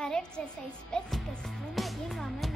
Բարև ձեզ այսպես սկսվում է իմ ամեն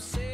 Say.